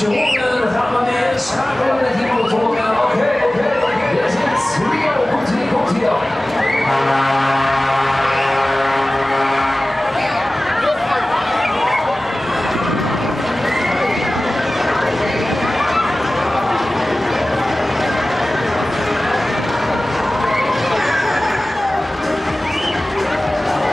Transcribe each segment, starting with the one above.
Gotcha.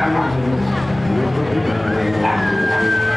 Thank you.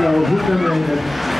Frau Huttermeier.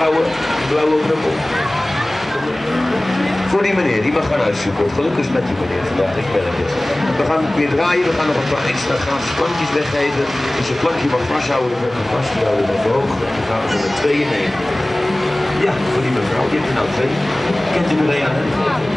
Blauwe, blauwe. Voor die meneer, die mag gaan uitzoeken. Gelukkig is met die meneer vandaag, merk het. We gaan weer draaien, we gaan nog een paar extra gratis plankjes weggeven. Dus je plankje mag vasthouden, dan mag vast, die houden naar boven. Dan gaan we er tweeën nemen. Ja, voor die mevrouw, die heeft er nou twee. Kent u er een aan?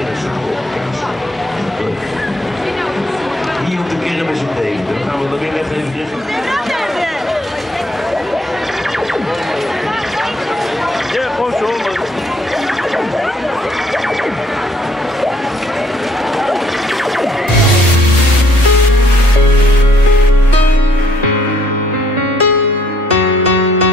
Ja, zo. Leuk. Hier op de kermis in Deventer. Dan gaan we er weer weggeven.